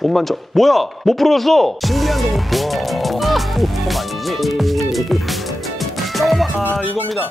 못 만져. 뭐야? 못 부러졌어. 신비한 동물. 와. 그럼 아니지? 잠깐만. 아, 이겁니다.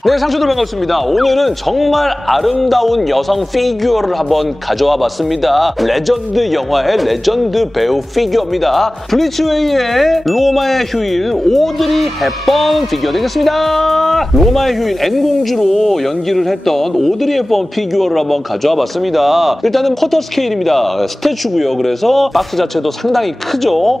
네, 상추들 반갑습니다. 오늘은 정말 아름다운 여성 피규어를 한번 가져와 봤습니다. 레전드 영화의 레전드 배우 피규어입니다. 블리츠웨이의 로마의 휴일 오드리 헵번 피규어 되겠습니다. 로마의 휴일 앤 공주로 연기를 했던 오드리 헵번 피규어를 한번 가져와 봤습니다. 일단은 quarter scale입니다. statue고요. 그래서 박스 자체도 상당히 크죠.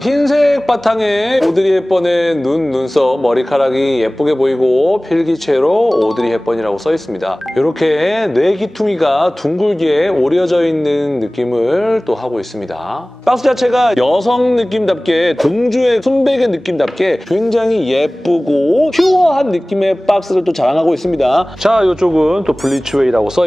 흰색 바탕에 오드리 헵번의 눈, 눈썹, 머리카락이 예쁘게 보이고 필기체로 오드리 헵번이라고 써 있습니다. 이렇게 네 귀퉁이가 둥글게 오려져 있는 느낌을 또 하고 있습니다. 박스 자체가 여성 느낌답게 공주의 순백의 느낌답게 굉장히 예쁘고 pure한 느낌의 박스를 또 자랑하고 있습니다. 자, 이쪽은 또 블리츠웨이라고 써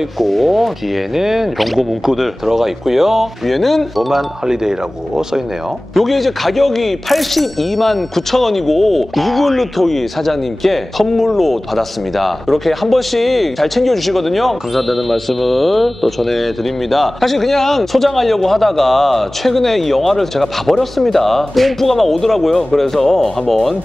있고 뒤에는 경고 문구들 들어가 있고요. 위에는 Roman Holiday라고 써 있네요. 이게 이제 가격이 82만 9천 원이고 이글루토이 사장님께 선물로 받았습니다. 이렇게 한 번씩 잘 챙겨주시거든요. 감사하다는 말씀을 또 전해드립니다. 사실 그냥 소장하려고 하다가 최근에 이 영화를 제가 봐버렸습니다. 뽐뿌가 막 오더라고요. 그래서 한번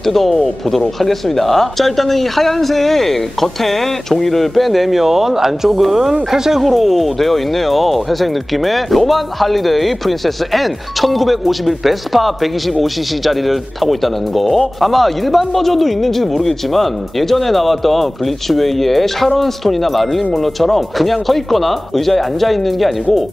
뜯어보도록 하겠습니다. 자 일단은 이 하얀색 겉에 종이를 빼내면 안쪽은 회색으로 되어 있네요. 회색 느낌의 Roman Holiday Princess Ann 1951 베스파 125cc짜리를 타고 있다는 거 아마 일반 버전도 있는지는 모르겠지만 예전에 나왔던 블리츠웨이의 샤론 스톤이나 마릴린 먼로처럼 그냥 서 있거나 의자에 앉아 있는 게 아니고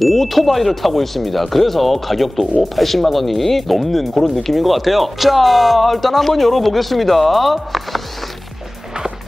오토바이를 타고 있습니다. 그래서 가격도 80만 원이 넘는 그런 느낌인 것 같아요. 자, 일단 한번 열어보겠습니다.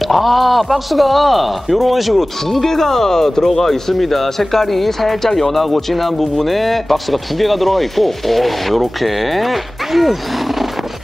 아 박스가 이런 식으로 두 개가 들어가 있습니다. 색깔이 살짝 연하고 진한 부분에 박스가 두 개가 들어가 있고 오 이렇게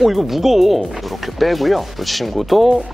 오 이거 무거워 이렇게 빼고요. 이 친구도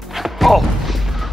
어.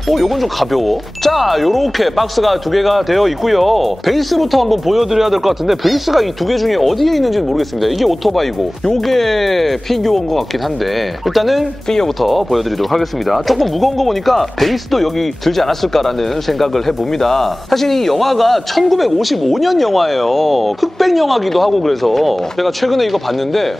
어, 요건 좀 가벼워. 자, 요렇게 박스가 두 개가 되어 있고요. 베이스부터 한번 보여드려야 될 것 같은데 베이스가 이 두 개 중에 어디에 있는지는 모르겠습니다. 이게 오토바이고 요게 피규어인 것 같긴 한데 일단은 피규어부터 보여드리도록 하겠습니다. 조금 무거운 거 보니까 베이스도 여기 들지 않았을까라는 생각을 해봅니다. 사실 이 영화가 1955년 영화예요. 흑백 영화기도 하고 그래서 제가 최근에 이거 봤는데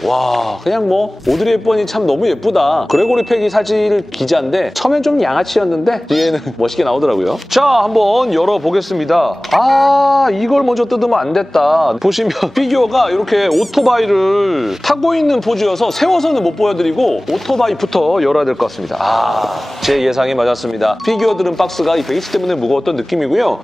와 그냥 뭐 오드리 헵번이 참 너무 예쁘다. 그레고리 펙이 사실 기자인데 처음엔 좀 양아치였는데 뒤에는 멋있게 나오더라고요. 자, 한번 열어보겠습니다. 아, 이걸 먼저 뜯으면 안 됐다. 보시면 피규어가 이렇게 오토바이를 타고 있는 포즈여서 세워서는 못 보여드리고 오토바이부터 열어야 될 것 같습니다. 아, 제 예상이 맞았습니다. 피규어들은 박스가 이 베이스 때문에 무거웠던 느낌이고요.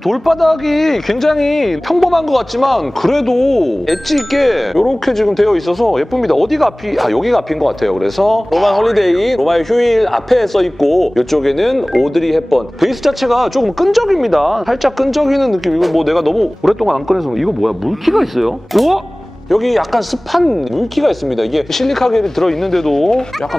돌바닥이 굉장히 평범한 것 같지만 그래도 엣지 있게 이렇게 지금 되어 있어서 예쁩니다. 어디가 앞이? 아, 여기가 앞인 것 같아요. 그래서 Roman Holiday, 로마의 휴일 앞에 써 있고 이쪽에는 오드리 헵번. 베이스 자체가 조금 끈적입니다. 살짝 끈적이는 느낌. 이거 뭐 내가 너무 오랫동안 안 꺼내서 이거 뭐야? 물기가 있어요? 우와! 여기 약간 습한 물기가 있습니다. 이게 실리카겔이 들어있는데도 약간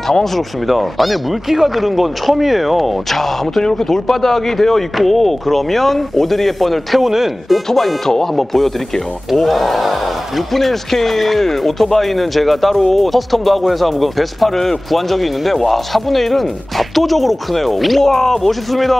당황스럽습니다. 안에 물기가 들은 건 처음이에요. 자, 아무튼 이렇게 돌바닥이 되어 있고 그러면 오드리 헵번을 태우는 오토바이부터 한번 보여드릴게요. 우와, 6분의 1 스케일 오토바이는 제가 따로 custom도 하고 해서 뭐 베스파를 구한 적이 있는데 와, 4분의 1은 압도적으로 크네요. 우와, 멋있습니다.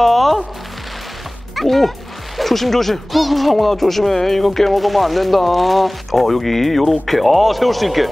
오! 조심 조심. 어, 상훈아 조심해. 이거 깨먹으면 안 된다. 어 여기 요렇게 아 세울 수 있게.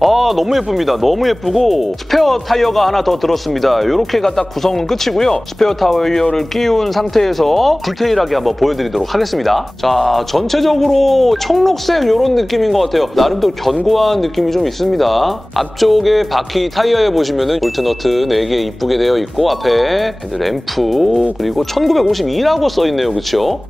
아 너무 예쁩니다. 너무 예쁘고 스페어 타이어가 하나 더 들었습니다. 이렇게가 딱 구성은 끝이고요. 스페어 타이어를 끼운 상태에서 디테일하게 한번 보여드리도록 하겠습니다. 자 전체적으로 청록색 이런 느낌인 것 같아요. 나름 또 견고한 느낌이 좀 있습니다. 앞쪽에 바퀴 타이어에 보시면은 볼트너트 4개 이쁘게 되어 있고 앞에 헤드램프 그리고 1952라고 써있네요. 그렇죠?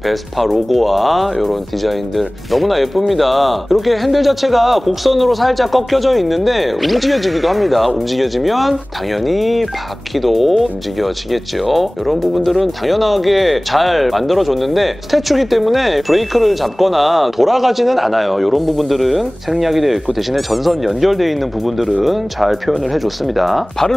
베스파 로고와 이런 디자인들 너무나 예쁩니다. 이렇게 핸들 자체가 곡선으로 살짝 꺾여져 있는 데 움직여지기도 합니다. 움직여지면 당연히 바퀴도 움직여지겠죠. 이런 부분들은 당연하게 잘 만들어줬는데 statue기 때문에 브레이크를 잡거나 돌아가지는 않아요. 이런 부분들은 생략이 되어 있고 대신에 전선 연결되어 있는 부분들은 잘 표현을 해줬습니다. 발을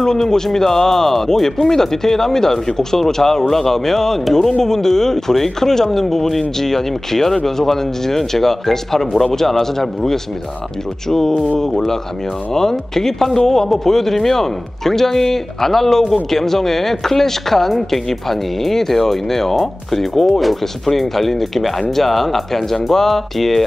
놓는 곳입니다. 뭐 예쁩니다. 디테일합니다. 이렇게 곡선으로 잘 올라가면 이런 부분들 브레이크를 잡는 부분인지 아니면 기어를 변속하는지는 제가 베스파를 몰아보지 않아서 잘 모르겠습니다. 위로 쭉 올라가 가면 계기판도 한번 보여드리면 굉장히 아날로그 감성의 클래식한 계기판이 되어 있네요. 그리고 이렇게 스프링 달린 느낌의 안장, 앞에 안장과 뒤에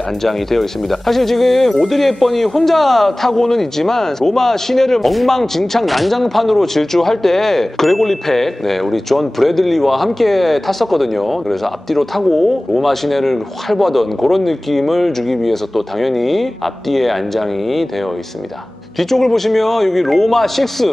안장이 되어 있습니다. 사실 지금 오드리 헵번이 혼자 타고는 있지만 로마 시내를 엉망진창 난장판으로 질주할 때 그레고리 펙, 네, 우리 존 브래들리와 함께 탔었거든요. 그래서 앞뒤로 타고 로마 시내를 활보하던 그런 느낌을 주기 위해서 또 당연히 앞뒤에 안장이 되어 있습니다. 있습니다. 뒤쪽을 보시면 여기 로마 6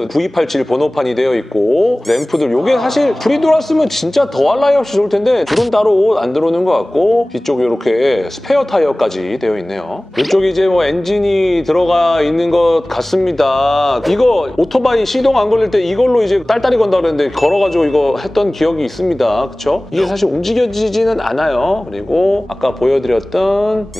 V87 번호판이 되어 있고 램프들 이게 사실 불이 들어왔으면 진짜 더할 나위 없이 좋을 텐데 불은 따로 안 들어오는 것 같고 뒤쪽 이렇게 스페어 타이어까지 되어 있네요. 이쪽이 이제 뭐 엔진이 들어가 있는 것 같습니다. 이거 오토바이 시동 안 걸릴 때 이걸로 이제 딸딸이 건다 그랬는데 걸어가지고 이거 했던 기억이 있습니다. 그렇죠? 이게 사실 움직여지지는 않아요. 그리고 아까 보여드렸던 이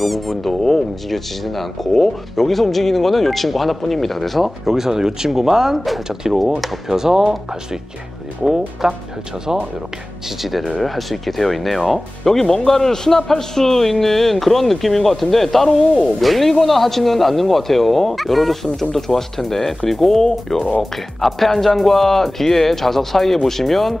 부분도 움직여지지는 않고 여기서 움직이는 거는 이 친구 하나뿐 뿐입니다. 그래서 여기서는 이 친구만 살짝 뒤로 접혀서 갈 수 있게 그리고 딱 펼쳐서 이렇게 지지대를 할 수 있게 되어 있네요. 여기 뭔가를 수납할 수 있는 그런 느낌인 것 같은데 따로 열리거나 하지는 않는 것 같아요. 열어줬으면 좀 더 좋았을 텐데 그리고 이렇게 앞에 한 장과 뒤에 좌석 사이에 보시면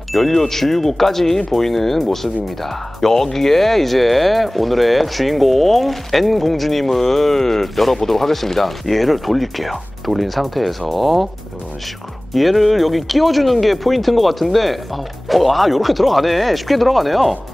연료 주유구까지 보이는 모습입니다. 여기에 이제 오늘의 주인공 N 공주님을 열어보도록 하겠습니다. 얘를 돌릴게요. 돌린 상태에서 이런 식으로. 얘를 여기 끼워주는 게 포인트인 것 같은데 어, 아 이렇게 들어가네. 쉽게 들어가네요.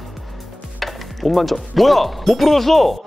옷 만져. 뭐야? 못 부러졌어.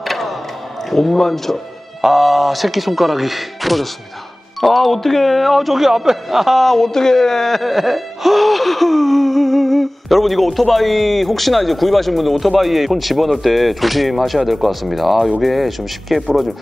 옷 만져. 아 새끼손가락이 부러졌습니다. 아 어떡해. 아 저기 앞에. 아 어떡해. 여러분 이거 오토바이 혹시나 이제 구입하신 분들 오토바이에 손 집어넣을 때 조심하셔야 될 것 같습니다. 아 이게 좀 쉽게 부러지면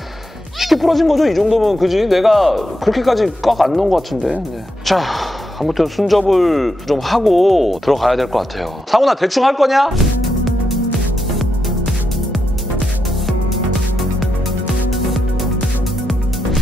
쉽게 부러진 거죠 이 정도면 그지? 내가 그렇게까지 꽉 안 넣은 것 같은데 네. 자 아무튼 순접을 좀 하고 들어가야 될 것 같아요 상훈아 대충 할 거냐?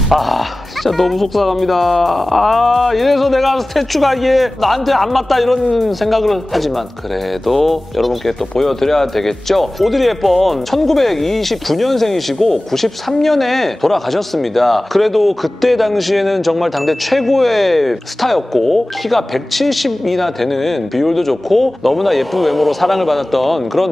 아 진짜 너무 속상합니다. 아 이래서 내가 스태츄가 이게 나한테 안 맞다 이런 생각을 하지만 그래도 여러분께 또 보여드려야 되겠죠. 오드리 헵번 1929년생이시고 93년에 돌아가셨습니다. 그래도 그때 당시에는 정말 당대 최고의 스타였고 키가 170이나 되는 비율도 좋고 너무나 예쁜 외모로 사랑을 받았던 그런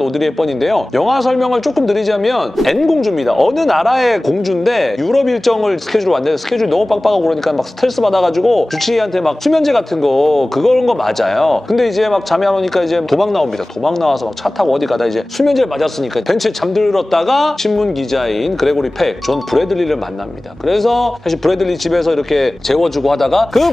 오드리 헵번인데요. 영화 설명을 조금 드리자면 앤 공주입니다. 어느 나라의 공주인데 유럽 일정을 스케줄 왔는데 스케줄 너무 너무 빡빡하고 그러니까 막 스트레스 받아가지고 주치의한테 막 수면제 같은 거 그런 거 맞아요. 근데 이제 막 잠이 안 오니까 이제 도망 나옵니다. 도망 나와서 막 차 타고 어디 가다 이제 수면제를 맞았으니까 벤치에 잠들었다가 신문 기자인 그레고리 펙, 존 브래들리를 만납니다. 그래서 사실 브래들리 집에서 이렇게 재워주고 하다가 그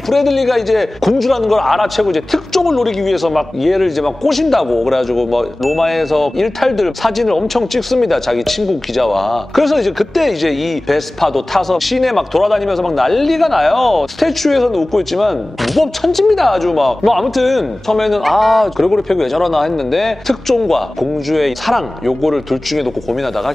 브래들리가 이제 공주라는 걸 알아채고 이제 특종을 노리기 위해서 막 얘를 이제 막 꼬신다고 그래가지고 뭐 로마에서 일탈들 사진을 엄청 찍습니다. 자기 친구 기자와. 그래서 이제 그때 이제 이 베스파도 타서 시내 막 돌아다니면서 막 난리가 나요. statue에서는 웃고 있지만 무법 천지입니다. 아주 막. 뭐 아무튼 처음에는 아 그레고리 팩이 왜 저러나 했는데 특종과 공주의 사랑 요거를 둘 중에 놓고 고민하다가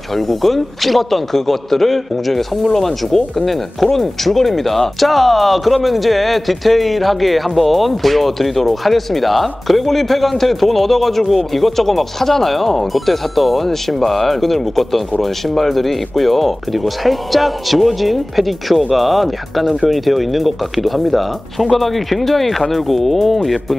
결국은 찍었던 그것들을 공주에게 선물로만 주고 끝내는 그런 줄거리입니다. 자 그러면 이제 디테일하게 한번 보여드리도록 하겠습니다. 그레고리 팩한테 돈 얻어가지고 이것저것 막 사잖아요. 그때 샀던 신발, 끈을 묶었던 그런 신발들이 있고요. 그리고 살짝 지워진 페디큐어가 약간은 표현이 되어 있는 것 같기도 합니다. 손가락이 굉장히 가늘고 예쁜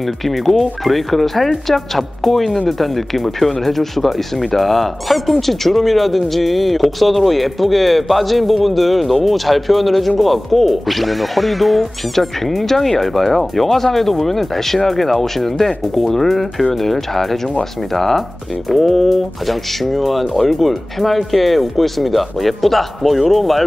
느낌이고 브레이크를 살짝 잡고 있는 듯한 느낌을 표현을 해줄 수가 있습니다. 팔꿈치 주름이라든지 곡선으로 예쁘게 빠진 부분들 너무 잘 표현을 해준 것 같고 보시면 허리도 진짜 굉장히 얇아요. 영화상에도 보면 날씬하게 나오시는데 그거를 표현을 잘 해준 것 같습니다. 그리고 가장 중요한 얼굴 해맑게 웃고 있습니다. 뭐 예쁘다 뭐 이런 말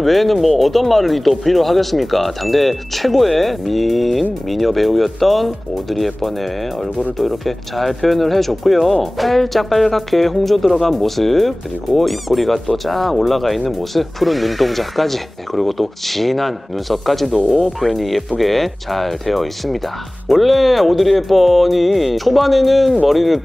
외에는 뭐 어떤 말이 또 필요하겠습니까? 하겠습니까? 당대 최고의 미인, 미녀 배우였던 오드리 헵번의 얼굴을 또 이렇게 잘 표현을 해줬고요. 살짝 빨갛게 홍조 들어간 모습, 그리고 입꼬리가 또 쫙 올라가 있는 모습, 푸른 눈동자까지, 네, 그리고 또 진한 눈썹까지도 표현이 예쁘게 잘 되어 있습니다. 원래 오드리 헵번이 초반에는 머리를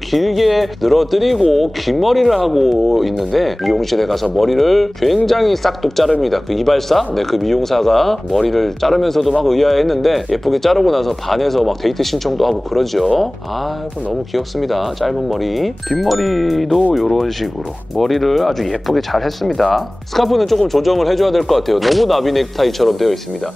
길게 늘어뜨리고 긴 머리를 하고 있는데 미용실에 가서 머리를 굉장히 싹둑 자릅니다. 그 이발사, 네, 그 미용사가 제가 머리를 자르면서도 막 의아해했는데 예쁘게 자르고 나서 반해서 막 데이트 신청도 하고 그러죠. 아, 이거 너무 귀엽습니다. 짧은 머리. 뒷머리도 이런 식으로 머리를 아주 예쁘게 잘 했습니다. 스카프는 조금 조정을 해줘야 될 것 같아요. 너무 나비 넥타이처럼 되어 있습니다.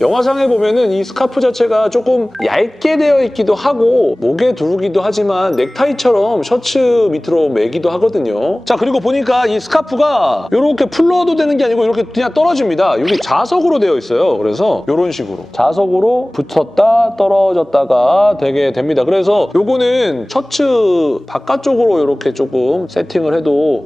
영화상에 보면은 이 스카프 자체가 조금 얇게 되어 있기도 하고 목에 두르기도 하지만 넥타이처럼 셔츠 밑으로 매기도 하거든요. 자 그리고 보니까 이 스카프가 이렇게 풀러도 되는 게 아니고 이렇게 그냥 떨어집니다. 여기 자석으로 되어 있어요. 그래서 이런 식으로 자석으로 붙였다 떨어졌다가 되게 됩니다. 그래서 요거는 셔츠 바깥쪽으로 이렇게 조금 세팅을 해도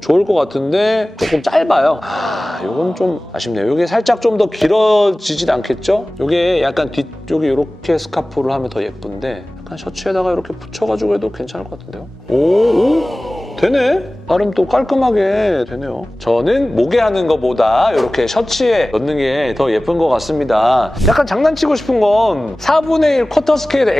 좋을 것 같은데 조금 짧아요. 아, 요건 좀 아쉽네요. 이게 살짝 좀 더 길어지진 않겠죠? 요게 약간 뒤쪽이 이렇게 스카프를 하면 더 예쁜데 약간 셔츠에다가 이렇게 붙여가지고 해도 괜찮을 것 같은데요? 오, 오 되네? 나름 또 깔끔하게 되네요. 저는 목에 하는 것보다 이렇게 셔츠에 넣는 게 더 예쁜 것 같습니다. 약간 장난치고 싶은 건 4분의 1 쿼터 스케일의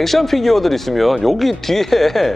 액션 피규어들 있으면 여기 뒤에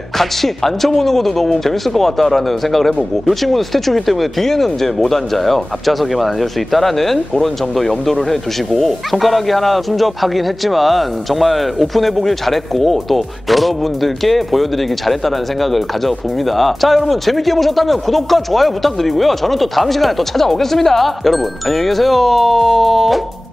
같이 앉혀보는 것도 너무 재밌을 것 같다라는 생각을 해보고 이 친구는 스태츄이기 때문에 뒤에는 이제 못 앉아요. 앞좌석에만 앉을 수 있다라는 그런 점도 염두를 해두시고 손가락이 하나 순접하긴 했지만 정말 오픈해보길 잘했고 또 여러분들께 보여드리길 잘했다라는 생각을 가져봅니다. 자 여러분 재밌게 보셨 다면 구독과 좋아요 부탁드리고요. 저는 또 다음 시간에 또 찾아오겠습니다. 여러분 안녕히 계세요.